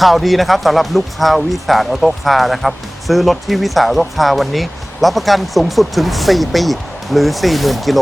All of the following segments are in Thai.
ข่าวดีนะครับสำหรับลูกค้าวิสาออโต้คาร์นะครับซื้อรถที่วิสาออโต้คาร์วันนี้ รับประกันสูงสุดถึง 4 ปี หรือ 40,000 กิโล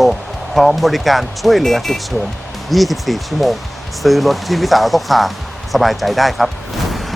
พร้อมบริการช่วยเหลือฉุกเฉิน 24 ชั่วโมง ซื้อรถที่วิสาออโต้คาร์สบายใจได้ครับ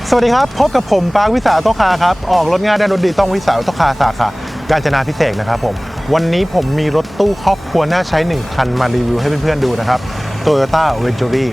สวัสดีครับ พบกับผมปาร์ควิสาออโตคาร์ครับ ออกรถง่ายได้รถดีต้องวิสาออโตคาร์สาขาการจนาพิเศษนะครับผมวันนี้ผมมีรถตู้ครอบครัวน่าใช้ 1 คันมารีวิวให้เพื่อนๆดูนะครับ Toyota Ventury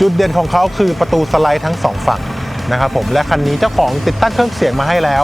จุดเด่นของเขาคือประตูสไลด์ทั้ง 2 ฝั่ง นะครับผมและคันนี้เจ้าของติดตั้งเครื่องเสียงมาให้แล้ว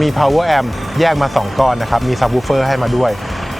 มี power amp แยกมา 2 ก้อนนะครับมี subwoofer ให้มาด้วย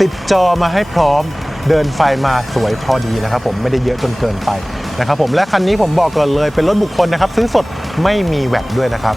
ติดจอมาให้พร้อมเดินไฟมาสวยพอดีนะครับผมไม่ได้เยอะจนเกินไปนะครับผมและคันนี้ผมบอกก่อนเลยเป็นรถบุคคลนะครับ ซื้อสดไม่มีแวดด้วยนะครับ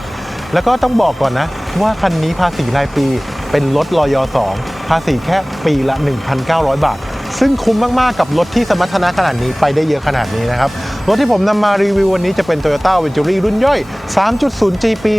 แล้วก็ต้องบอกก่อนนะว่าคันนี้ภาษีรายปีเป็นรถรอยอ2ภาษีแค่ปีละ 1,900 บาท ซึ่งคุ้มมาก ๆ กับรถที่สมรรถนะขนาดนี้ไปได้เยอะขนาดนี้นะครับ รถที่ผมนำมารีวิววันนี้จะเป็น Toyota Ventury รุ่นย่อย 3.0G ปี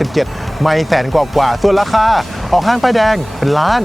2017 ไม่แสนกว่าๆส่วนราคา ออกห้างป้ายแดงเป็นล้าน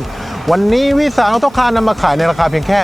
วันนี้วิสารออโตคารนำมาขายในราคาเพียงแค่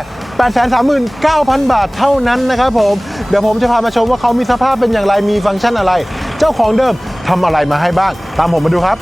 839,000 บาทเท่านั้นนะครับผม เดี๋ยวผมจะพามาชมว่าเขามีสภาพเป็นอย่างไร มีฟังก์ชันอะไร เจ้าของเดิมทำอะไรมาให้บ้าง ตามผมมาดูครับ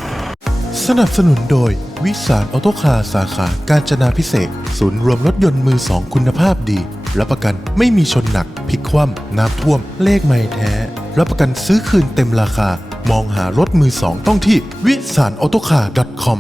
สนับสนุนโดย วิสารออโตคาร์สาขา การจนาพิเศษ ศูนย์รวมรถยนต์มือสองคุณภาพดี รับประกันไม่มีชนหนักพลิกคว่ำน้ำท่วม เลขไม่แท้ รับประกันซื้อคืนเต็มราคา มองหารถมือสองต้องที่วิสารออโตคาร์ .com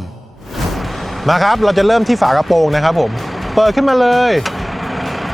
มาครับ เราจะเริ่มที่ฝากระโปรงนะครับผม เปิดขึ้นมาเลย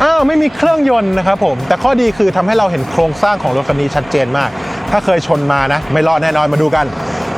อ้าว ไม่มีเครื่องยนต์นะครับผม แต่ข้อดีคือทำให้เราเห็นโครงสร้างของรถคันนี้ชัดเจนมาก ถ้าเคยชนมานะ ไม่รอดแน่นอนมาดูกัน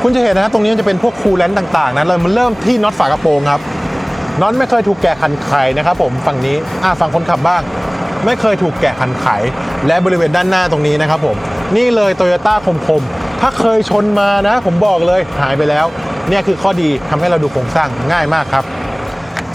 คุณจะเห็นนะครับตรงนี้จะเป็นพวกคูลเลนต์ต่างๆนะเรามาเริ่มที่น็อตฝากระโปรงครับน็อตไม่เคยถูกแกะคันไขนะครับผมฝั่งนี้อ่าฝั่งคนขับบ้าง ไม่เคยถูกแกะคันไข และบริเวณด้านหน้าตรงนี้นะครับผมนี่เลยโตโยต้าคมๆถ้าเคยชนมานะ ผมบอกเลยหายไปแล้ว เนี่ยคือข้อดีทำให้เราดูโครงสร้างง่ายมากครับ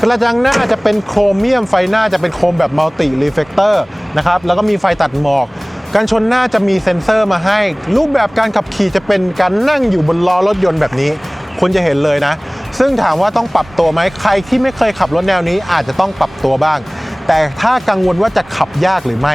กระจังหน้าจะเป็นโครเมียมไฟหน้าจะเป็นโครมแบบมัลติรีเฟกเตอร์นะครับแล้วก็มีไฟตัดหมอก การชนหน้าจะมีเซ็นเซอร์มาให้ รูปแบบการขับขี่จะเป็นการนั่งอยู่บนล้อรถยนต์แบบนี้ คุณจะเห็นเลยนะ ซึ่งถามว่าต้องปรับตัวไหมใครที่ไม่เคยขับรถแนวนี้อาจจะต้องปรับตัวบ้าง แต่ถ้ากังวลว่าจะขับยากหรือไม่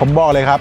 ผมบอกเลยครับ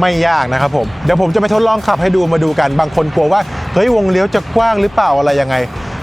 ไม่ยากนะครับผมเดี๋ยวผมจะไปทดลองขับให้ดูมาดูกัน บางคนกลัวว่าเฮ้ยวงเลี้ยวจะกว้างหรือเปล่าอะไรยังไง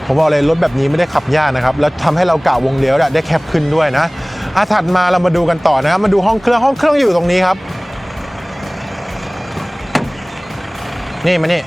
ผมบอกเลยรถแบบนี้ไม่ได้ขับยากนะครับแล้วทำให้เรากะวงเลี้ยวได้แคบขึ้นด้วยนะอาถัดมาเรามาดูกันต่อนะครับมาดูห้องเครื่องห้องเครื่องอยู่ตรงนี้ครับ นี่มานี่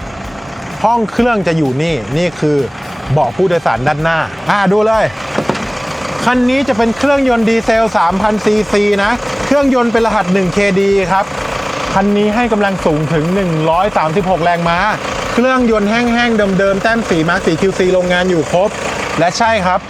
ห้องเครื่องจะอยู่นี่นี่คือเบาะผู้โดยสารด้านหน้า อ่าดูเลย คันนี้จะเป็นเครื่องยนต์ดีเซล 3,000 ซีซีนะ เครื่องยนต์เป็นรหัส 1KD ครับ คันนี้ให้กำลังสูงถึง 136 แรงม้า เครื่องยนต์แห้งๆ เดิมๆ แต้มสีมาร์คสี QC โรงงานอยู่ครบ และใช่ครับ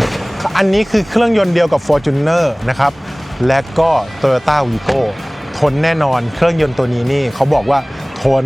อันนี้คือเครื่องยนต์เดียวกับ Fortuner นะครับ และก็ Toyota Vigo ทนแน่นอน เครื่องยนต์ตัวนี้นี่เขาบอกว่าทน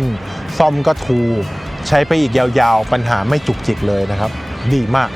ซ่อมก็ถูก ใช้ไปอีกยาวๆ ปัญหาไม่จุกจิกเลยนะครับ ดีมาก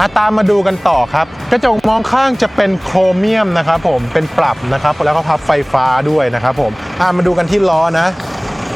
อาตามมาดูกันต่อครับ กระจกมองข้างจะเป็นโครเมียมนะครับผมเป็นปรับนะครับ แล้วก็พับไฟฟ้าด้วยนะครับผมอ่ามาดูกันที่ล้อนะ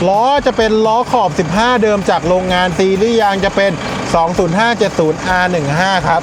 ล้อจะเป็นล้อขอบ 15 เดิมจากโรงงานซีรีส์ยางจะเป็น 20570R15 ครับ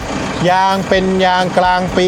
ยางเป็นยางกลางปี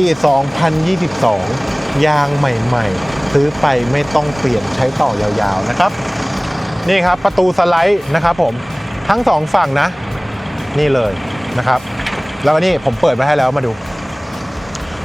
2022 ยางใหม่ๆ ซื้อไปไม่ต้องเปลี่ยนใช้ต่อยาวๆนะครับ นี่ครับประตูสไลด์นะครับผมทั้งสองฝั่งนะ นี่เลยนะครับ แล้วก็นี่ผมเปิดมาให้แล้วมาดู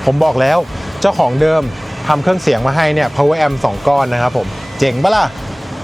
ผมบอกแล้วเจ้าของเดิมทำเครื่องเสียงมาให้เนี่ย power amp 2ก้อนนะครับผมเจ๋งปะล่ะ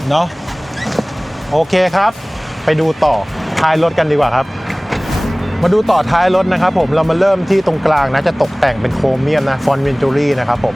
เนาะโอเคครับ ไปดูต่อท้ายรถกันดีกว่าครับ มาดูต่อท้ายรถนะครับผมเรามาเริ่มที่ตรงกลางนะจะตกแต่งเป็นโครเมียมนะฟอนเวนจูรี่นะครับผม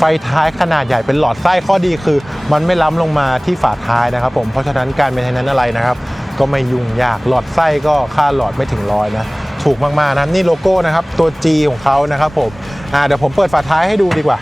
ไฟท้ายขนาดใหญ่เป็นหลอดไส้ข้อดีคือ มันไม่ล้ำลงมาที่ฝาท้ายนะครับผมเพราะฉะนั้นการเป็นนั้นอะไรนะครับ ก็ไม่ยุ่งยากหลอดไส้ก็ค่าหลอดไม่ถึงร้อยนะถูกมากๆนะนี่โลโก้นะครับตัว G ของเขานะครับผมอ่าเดี๋ยวผมเปิดฝาท้ายให้ดูดีกว่า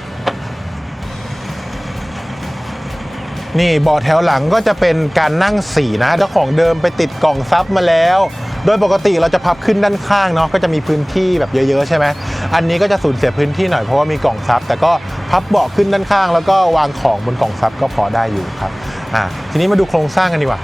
นี่เบาะแถวหลังก็จะเป็นการนั่งสีนะเจ้าของเดิมไปติดกล่องซับมาแล้ว โดยปกติเราจะพับขึ้นด้านข้างเนาะก็จะมีพื้นที่แบบเยอะๆใช่ไหมอันนี้ก็จะสูญเสียพื้นที่หน่อยเพราะว่ามีกล่องซับ แต่ก็พับเบาะขึ้นด้านข้าง แล้วก็วางของบนกล่องซับก็พอได้อยู่ครับอ่าทีนี้มาดูโครงสร้างกันดีกว่า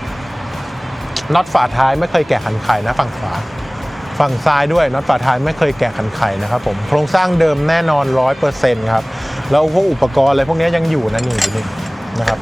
น็อตฝาท้ายไม่เคยแกะขันไขนะฝั่งขวาฝั่งซ้ายด้วยน็อตฝาท้ายไม่เคยแกะขันไขนะครับผมโครงสร้างเดิมแน่นอน 100%ครับแล้วพวกอุปกรณ์อะไรพวกนี้ยังอยู่นะนี่อยู่นี่นะครับ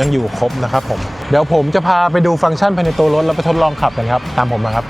ยังอยู่ครบนะครับผม เดี๋ยวผมจะพาไปดูฟังก์ชันภายในตัวรถแล้วไปทดลองขับกันครับ ตามผมมาครับ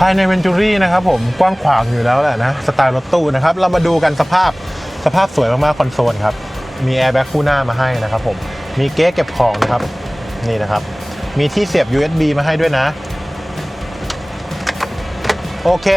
ภายในเวนจูรี่นะครับผมกว้างขวางอยู่แล้วแหละนะสไตล์รถตู้นะครับ เรามาดูกันสภาพสภาพสวยมากๆคอนโซลครับ มีแอร์แบ็กคู่หน้ามาให้นะครับผมมีเก๊เก็บของนะครับนี่นะครับ มีที่เสียบ USB มาให้ด้วยนะ โอเค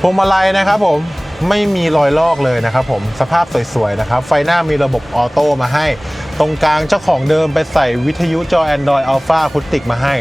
พวงมาลัยนะครับผมไม่มีรอยลอกเลยนะครับผมสภาพสวยๆนะครับ ไฟหน้ามีระบบออโต้มาให้ ตรงกลางเจ้าของเดิมไปใส่วิทยุจอ Android Alpha Acoustic มาให้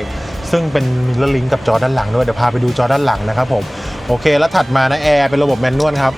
ซึ่งเป็นมิลลิงกับจอด้านหลังด้วย เดี๋ยวพาไปดูจอด้านหลังนะครับผม โอเค แล้วถัดมานะแอร์เป็นระบบแมนนวลครับ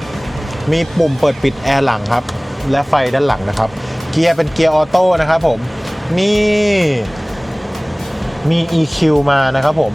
มีปุ่มเปิดปิดแอร์หลังครับ และไฟด้านหลังนะครับ เกียร์เป็นเกียร์ออโต้นะครับผมมีมี EQ มานะครับผม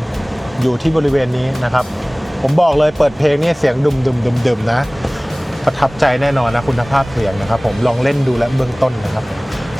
อยู่ที่บริเวณนี้นะครับ ผมบอกเลยเปิดเพลงนี่เสียงดุมดุมดุมดุมนะ ประทับใจแน่นอนนะคุณภาพเสียงนะครับผม ลองเล่นดูและเบื้องต้นนะครับ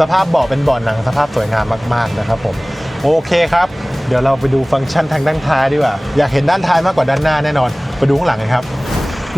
สภาพเบาะเป็นเบาะหนังสภาพสวยงามมากๆนะครับผมโอเคครับ เดี๋ยวเราไปดูฟังก์ชันทางด้านท้ายดีกว่า อยากเห็นด้านท้ายมากกว่าด้านหน้าแน่นอน ไปดูข้างหลังกันครับ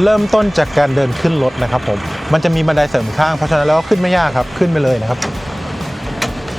เริ่มต้นจากการเดินขึ้นรถนะครับผมมันจะมีบันไดเสริมข้างเพราะฉะนั้นแล้วก็ขึ้นไม่ยากครับขึ้นไปเลยนะครับ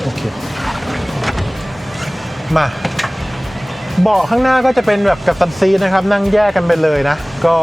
โอเคมาเบาะข้างหน้าก็จะเป็นแบบกับตันซีนะครับนั่งแยกกันไปเลยนะ ก็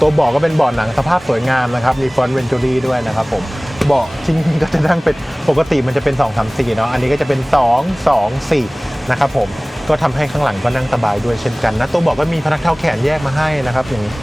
ตัวเบาะก็เป็นเบาะหนังสภาพสวยงามนะครับมีฟอนต์เวนจูรี่ด้วยนะครับผม เบาะจริงๆก็จะนั่งเป็นปกติมันจะเป็น2 3 4เนาะอันนี้ก็จะเป็น 2 2 4นะครับผมก็ทำให้ข้างหลังก็นั่งสบายด้วยเช่นกันนะตัวเบาะก็มีพนักเท้าแขนแยกมาให้นะครับอย่างนี้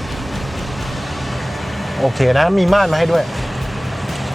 โอเคนะมีม่านมาให้ด้วย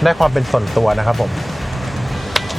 ได้ความเป็นส่วนตัวนะครับผม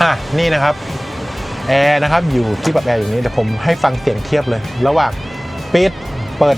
อะนี่นะครับแอร์นะครับอยู่ที่ปรับแอร์อย่างนี้เดี๋ยวผมให้ฟังเสียงเทียบเลย ระหว่างปิดเปิด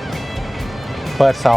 1เปิด2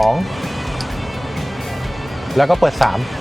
แล้วก็เปิด3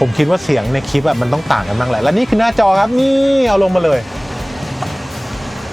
ผมคิดว่าเสียงในคลิปอะมันต้องต่างกันบ้างแหละและนี่คือหน้าจอครับนี่เอาลงมาเลย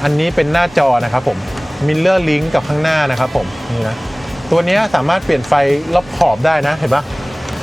อันนี้เป็นหน้าจอนะครับผมมิลเลอร์ลิงกับข้างหน้านะครับผมนี่นะตัวนี้สามารถเปลี่ยนไฟรอบขอบได้นะเห็นปะ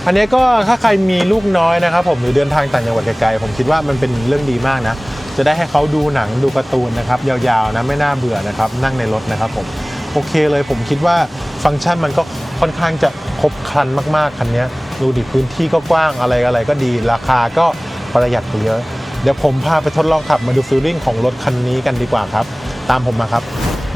อันนี้ก็ถ้าใครมีลูกน้อยนะครับผมหรือเดินทางต่างจังหวัดไกลๆผมคิดว่ามันเป็นเรื่องดีมากนะ จะได้ให้เขาดูหนังดูการ์ตูนนะครับยาวๆนะไม่น่าเบื่อนะครับนั่งในรถนะครับผมโอเคเลยผมคิดว่าฟังก์ชันมันก็ค่อนข้างจะครบครันมากๆคันนี้ ดูดิพื้นที่ก็กว้างอะไรอะไรก็ดีราคาก็ประหยัดไปเยอะเดี๋ยวผมพาไปทดลองขับมาดูฟีลลิ่งของรถคันนี้กันดีกว่าครับ ตามผมมาครับ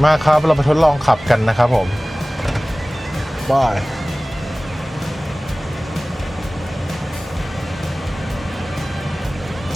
มาครับเราไปทดลองขับกันนะครับผมบาย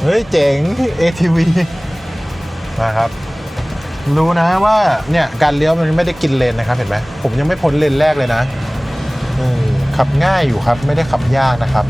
เฮ้ยเจ๋ง ATV มาครับ รู้นะว่าเนี่ยการเลี้ยวมันไม่ได้กินเลนนะครับเห็นไหมผมยังไม่พ้นเลนแรกเลยนะเออ ขับง่ายอยู่ครับ ไม่ได้ขับยากนะครับ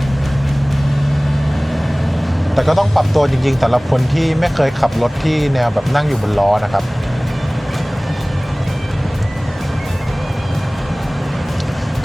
แต่ก็ต้องปรับตัวจริงๆสำหรับคนที่ไม่เคยขับรถที่แนวแบบนั่งอยู่บนล้อนะครับ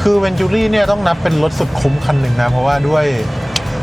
คือเวนจูรี่เนี่ยต้องนับเป็นรถสุดคุ้มคันหนึ่งนะ เพราะว่าด้วย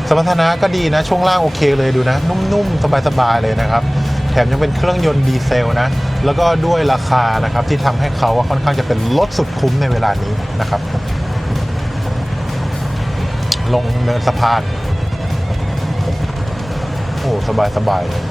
สมรรถนะก็ดีนะ ช่วงล่างโอเคเลยดูนะ นุ่มๆ สบายๆ เลยนะครับ แถมยังเป็นเครื่องยนต์ดีเซลนะ แล้วก็ด้วยราคานะครับที่ทำให้เขาว่าค่อนข้างจะเป็นรถสุดคุ้มในเวลานี้นะครับ ลงเนินสะพาน โอ้สบายๆเลย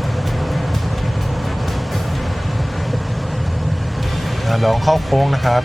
ลองเข้าโค้งนะครับ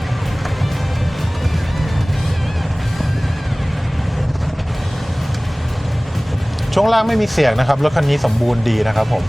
ช่วงล่างไม่มีเสียงนะครับรถคันนี้สมบูรณ์ดีนะครับผม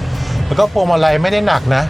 แล้วก็พวงมาลัยไม่ได้หนักนะ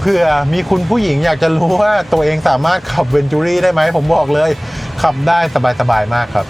เพื่อมีคุณผู้หญิงอยากจะรู้ว่าตัวเองสามารถขับเวนจูรี่ได้ไหมผมบอกเลย ขับได้สบายๆมากครับ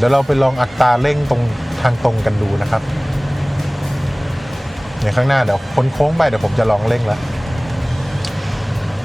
เดี๋ยวเราไปลองอัตราเร่งตรงทางตรงกันดูนะครับในข้างหน้าเดี๋ยวพ้นโค้งไปเดี๋ยวผมจะลองเร่งแล้ว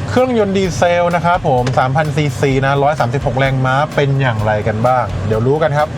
เครื่องยนต์ดีเซลนะครับผม3,000ซีซีนะ136 แรงม้าเป็นอย่างไรกันบ้าง เดี๋ยวรู้กันครับ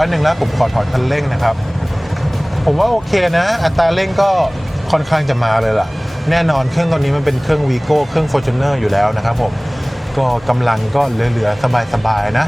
ร้อยหนึ่งแล้วผมขอถอนคันเร่งนะครับ ผมว่าโอเคนะ อัตราเร่งก็ค่อนข้างจะมาเลยล่ะ แน่นอนเครื่องตัวนี้มันเป็นเครื่องวีโก้เครื่อง f o r t u n e r อยู่แล้วนะครับผมก็กำลังก็เหลือๆ สบายๆนะ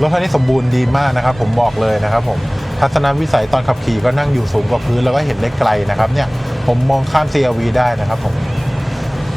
รถคันนี้สมบูรณ์ดีมากนะครับ ผมบอกเลยนะครับผมทัศนวิสัยตอนขับขี่ก็นั่งอยู่สูงกว่าพื้นแล้วก็เห็นได้ไกลนะครับเนี่ยผมมองข้าม CRV ได้นะครับผม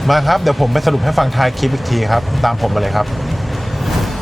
มาครับ เดี๋ยวผมไปสรุปให้ฟังท้ายคลิปอีกทีครับ ตามผมมาเลยครับ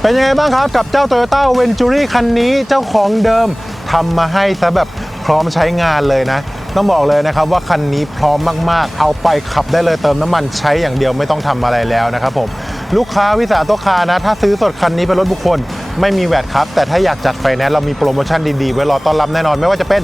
เป็นยังไงบ้างครับกับเจ้า Toyota Venturi คันนี้เจ้าของเดิมทำมาให้ซะแบบพร้อมใช้งานเลยนะ ต้องบอกเลยนะครับว่าคันนี้พร้อมมากๆ เอาไปขับได้เลยเติมน้ำมันใช้อย่างเดียวไม่ต้องทำอะไรแล้วนะครับผมลูกค้าวิสาตัวคานะ ถ้าซื้อสดคันนี้เป็นรถบุคคล ไม่มีแวดครับ แต่ถ้าอยากจัดไฟแนนซ์เรามีโปรโมชั่นดีๆ ไว้รอต้อนรับแน่นอน ไม่ว่าจะเป็น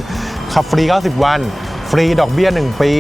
ขับฟรี 90 วัน ฟรีดอกเบี้ย 1 ปี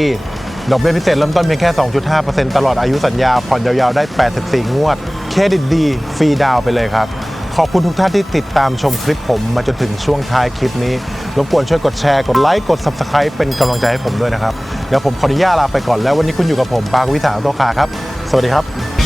ดอกเบี้ยพิเศษเริ่มต้นเพียงแค่ 2.5%ตลอดอายุสัญญา ผ่อนยาวๆ ได้ 84 งวด เครดิตดี ฟรีดาวไปเลยครับ ขอบคุณทุกท่านที่ติดตามชมคลิปผมมาจนถึงช่วงท้ายคลิปนี้ รบกวนช่วยกดแชร์ กดไลค์ กด Subscribe เป็นกำลังใจให้ผมด้วยนะครับ เดี๋ยวผมขออนุญาตลาไปก่อนแล้ววันนี้คุณอยู่กับผมปาร์ควิสาโตคาครับ สวัสดีครับ